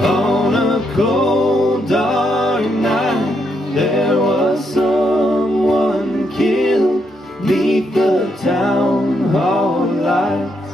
on a cold dark night. There was someone killed neath the town hall lights.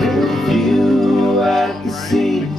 There were few at the scene.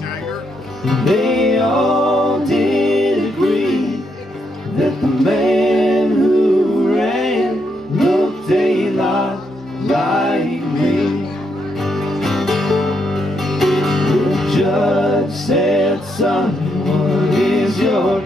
Said, son, what is your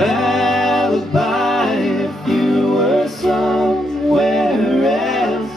alibi? If you were somewhere else,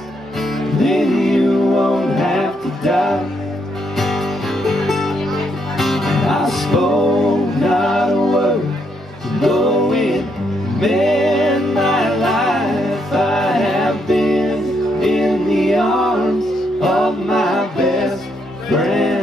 then you won't have to die. I spoke not a word, though it meant my life. I have been in the arms of my best friend's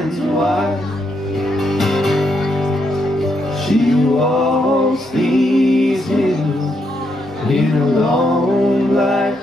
in a long black.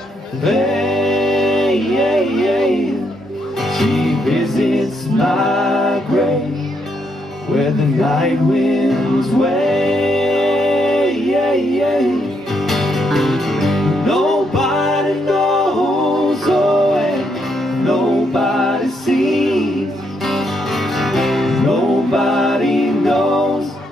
She visits my grave where the night winds wave.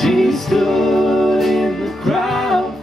She stood in the crowd,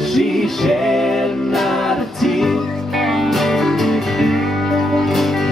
she shed not a tear.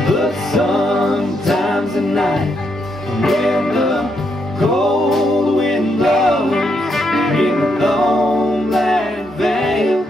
But sometimes at night when the cold window in the gnome land veil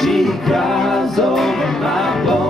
she cries over my bones.